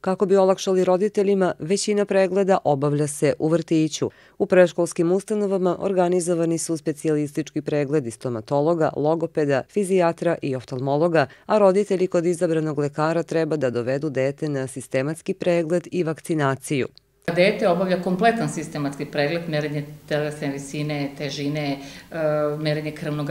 Kako bi olakšali roditeljima, većina pregleda obavlja se u vrtiću. U preškolskim ustanovama organizovani su specijalistički pregledi stomatologa, logopeda, fizijatra i oftalmologa, a roditelji kod izabranog lekara treba da dovedu dete na sistematski pregled i vakcinaciju. Dete obavlja kompletan sistematski pregled, merenje telesne visine, težine, e, merenje krvnog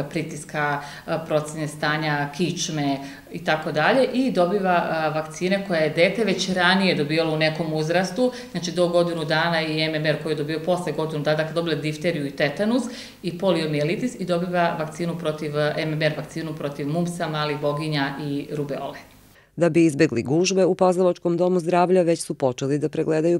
pritiska, e, procene stanja, kičme i tako dalje i dobiva e, vakcine koje je dete već ranije dobijalo u nekom uzrastu, znači do godinu dana i MMR koji je dobio posle godinu dana, dakle dobile difteriju i tetanus i poliomijelitis i dobiva vakcinu protiv MMR, vakcinu protiv mumsa, malih boginja i rubeole. Da bi izbegli gužve, u Pazlovačkom domu zdravlja već su počeli da pregledaju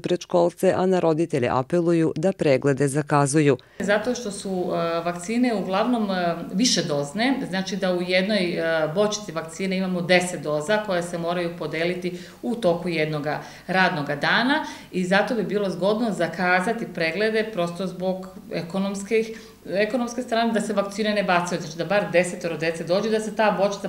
predškolce, a na roditelje apeluju da preglede zakazuju. Zato što su uh, vakcine uglavnom uh, više dozne, znači da u jednoj uh, bočici vakcine imamo 10 doza koje se moraju podeliti u toku jednog radnog dana i zato bi bilo zgodno zakazati preglede prosto zbog ekonomskih ekonomske strane da se vakcine ne bacaju, znači da bar desetoro dece dođe da se ta bočica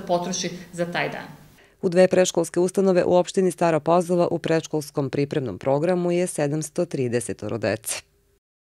potroši za taj dan. U dve preškolske ustanove u opštini Stara Pazova u preškolskom pripremnom programu je 730 dece.